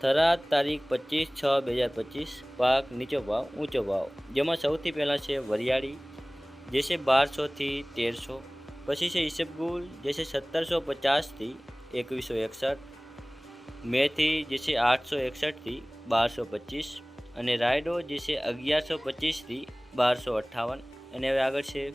થરાદ તારીખ પચીસ છ બે હજાર પચીસ, પાક નીચો ભાવ, ઊંચો ભાવ. જેમાં સૌથી પહેલાં છે વરિયાળી, જે છે બારસોથી તેરસો. પછી છે ઈસબગુલ, જે છે સત્તરસો પચાસથી એકવીસો એકસઠ. મેથી જે છે આઠસો એકસઠથી બારસો પચીસ. અને રાયડો જે છે અગિયારસો પચીસથી બારસો અઠ્ઠાવન. અને હવે આગળ છે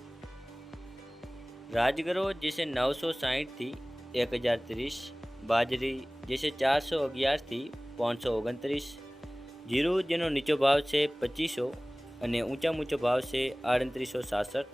રાજગરો, જે છે નવસો સાહીઠથી એક હજાર ત્રીસ. બાજરી જે છે ચારસો અગિયારથી પાંચસો ઓગણત્રીસ. જીરો, જેનો નીચો ભાવ છે પચીસો અને ઊંચા ઊંચો ભાવ છે આડત્રીસો સાસઠ.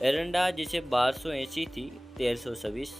એરંડા જે છે બારસો એંશીથી તેરસો છવ્વીસ.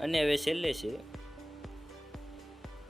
અને હવે છેલ્લે છે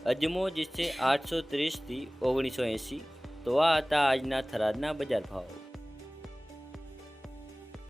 અજમો જે છે આઠસો ત્રીસથી ઓગણીસો એંશી. તો આ હતા આજના થરાદના બજાર ભાવ.